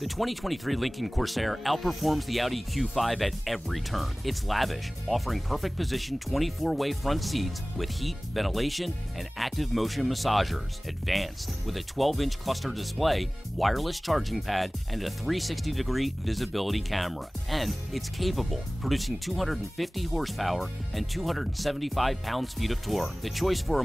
The 2023 Lincoln Corsair outperforms the Audi Q5 at every turn. It's lavish, offering perfect position 24 way front seats with heat, ventilation, and active motion massagers. Advanced with a 12 inch cluster display, wireless charging pad, and a 360 degree visibility camera. And it's capable, producing 250 horsepower and 275 pounds feet of torque. The choice for a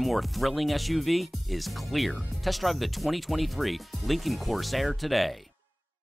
more thrilling SUV is clear. Test drive the 2023 Lincoln Corsair today.